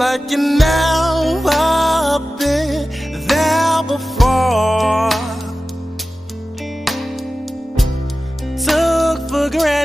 like you never been there before.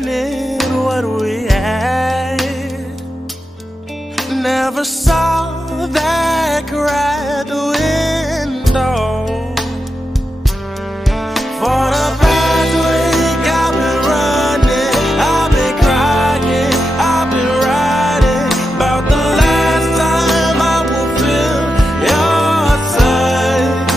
For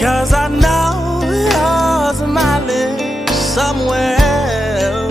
Cause I know you're smiling somewhere.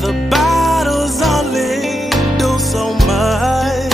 The bottles only do so much.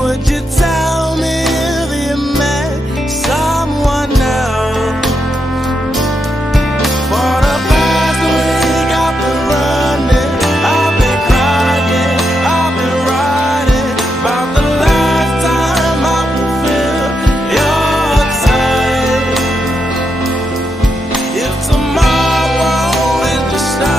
Would you tell?